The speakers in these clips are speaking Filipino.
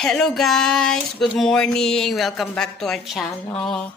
Hello guys, good morning. Welcome back to our channel.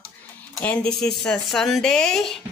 And this is a Sunday.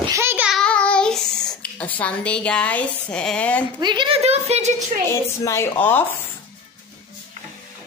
Hey guys! A Sunday guys. And We're gonna do a fidget tray. it's my off.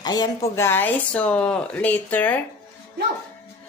Ayan po guys. So later, no.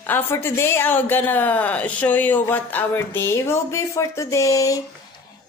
uh, for today, I'm gonna show you what our day will be for today.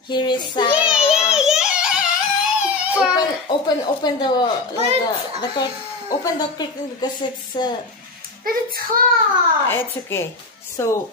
Here is uh, Yeah, yeah, yeah! open open open the the, the, open the curtain because it's uh, But it's hot. It's okay. So,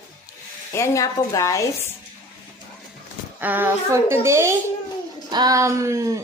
ayan nga po guys. Uh, for today, um,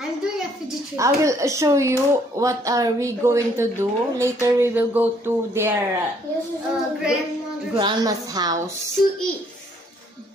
I'm doing a fidget tray. I will show you what are we going to do. Later, we will go to their uh, grandmother grandma's house to eat.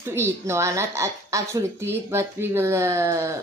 to eat. No, uh, not actually to eat, but we will uh,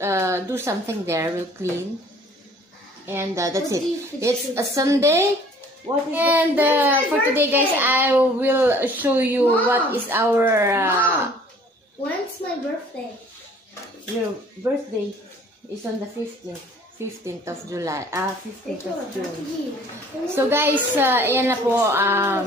uh, do something there. We'll clean. And uh, that's it. What It's a Sunday. And uh, for today, guys, I will show you Mom. what is our uh, Mom, when's my birthday? your birthday is on the 15th. 15th of July. Ah, 15th of June. So guys, uh, ayan na po. Um,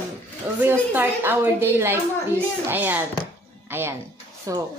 we'll start our day like this. Ayan. Ayan. So,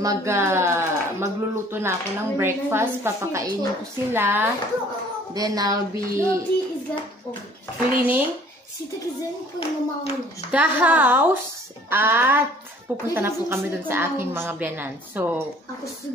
mag, uh, magluluto na ako ng breakfast. Papakainin ko sila. Then I'll be cleaning the house at pupunta na po kami dun sa aking mga biyanan. So,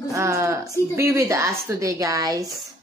uh, be with us today, guys.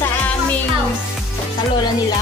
Sa aming sa lola nila.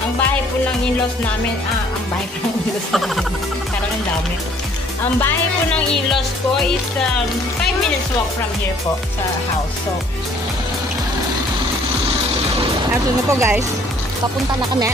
Ang bahay po ng in-laws namin, ah, ang bahay po ng in-laws namin. Parang ang dami. Ang bahay po ng in-laws ko is 5 minutes walk from here po sa house. So, Ato na po guys. Papunta na kami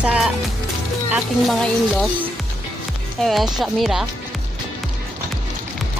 sa aking mga in-laws. Eh, sa Mira.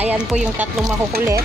Ayan po yung tatlong makukulit.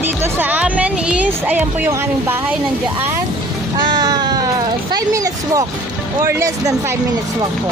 Dito sa amin is, ayan po yung aming bahay, nandiyan. 5 minutes walk or less than 5 minutes walk po.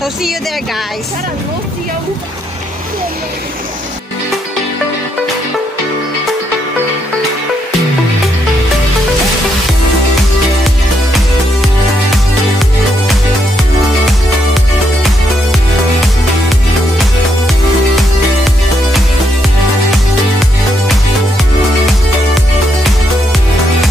So, see you there guys. Kumakain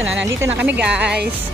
Eto na, nandito na kami guys.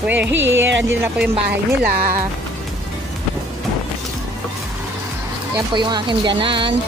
We're here. Andito na po yung bahay nila. Yan po yung aking biyanan.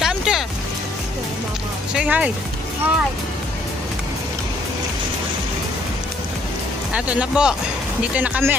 Tante! Say hi. Hi. Ato na po. Dito na kami.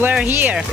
We're here.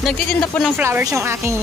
Nagtitinda po ng flowers yung aking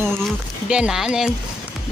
biyanan and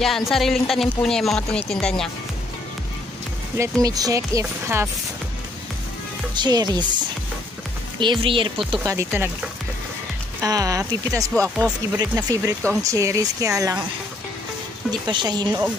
yan, sariling tanim po niya yung mga tinitinda niya. Let me check if have cherries. Every year po to ka dito nag ah, pipitas po ako. Favorite na favorite ko ang cherries kaya lang hindi pa siya hinog.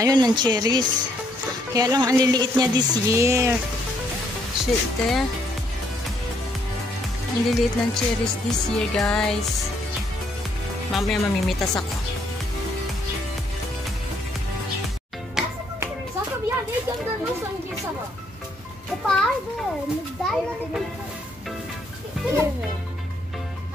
Ayun, ang cherries. Kaya lang, ang liliit niya this year. Shit, eh. Ang liliit ng cherries this year, guys. Mamaya mamimitas ako. Sakab yan, eh, ganda no, sa hindi sama. Kapag, nagdaya na din.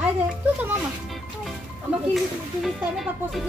Ay, ito sa mama. Magkikilis tayo pa po si